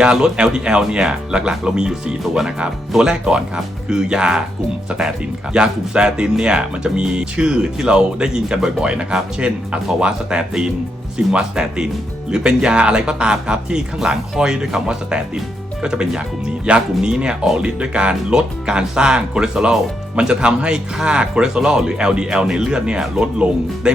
ยาลด LDL เนี่ยหลักๆ เรามีอยู่ 4 ตัวนะครับ ตัวแรกก่อนครับ คือยากลุ่มสเตตินครับ ยากลุ่มสเตตินเนี่ยมันจะมีชื่อที่เราได้ยินกันบ่อยๆนะครับ เช่นอัทวาสเตตินซิมวาสเตติน หรือเป็นยาอะไรก็ตามครับ ที่ข้างหลังห้อยด้วยคำว่าสเตติน ก็จะเป็นยากลุ่มนี้ ยากลุ่มนี้เนี่ยออกฤทธิ์ด้วยการลดการสร้างคอเลสเตอรอลมันจะทำให้ค่าคอเลสเตอรอลหรือ LDL ในเลือดเนี่ยลดลงได้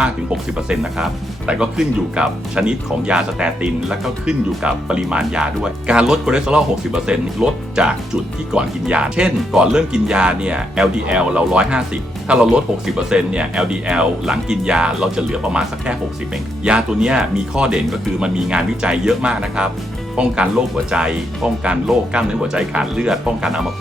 มากถึง 60%นะครับแต่ก็ขึ้นอยู่กับชนิดของยาสเตติน และก็ขึ้นอยู่กับปริมาณยาด้วย การลดคอเลสเตอรอล 60%ลดจากจุดที่ก่อนกินยา เช่น ก่อนเริ่มกินยาเนี่ย LDL เรา 150 ถ้าเราลด 60%เนี่ย LDL หลังกินยาเราจะเหลือประมาณสักแค่ 60เอง ยาตัวนี้มีข้อเด่นก็คือมันมีงานวิจัยเยอะมากนะครับ ป้องกันโรคหัวใจ ป้องกันโรคกล้ามเนื้อหัวใจขาดเลือด ป้องกันอัมอั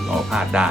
มพาตได้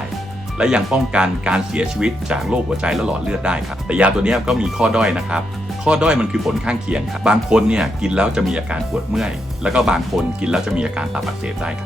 และยังป้องกันการเสียชีวิตจากโรคหัวใจและหลอดเลือดได้ครับ แต่ยาตัวนี้ก็มีข้อด้อยนะครับ ข้อด้อยมันคือผลข้างเคียงครับ บางคนเนี่ยกินแล้วจะมีอาการปวดเมื่อย แล้วก็บางคนกินแล้วจะมีอาการตับอักเสบได้ครับ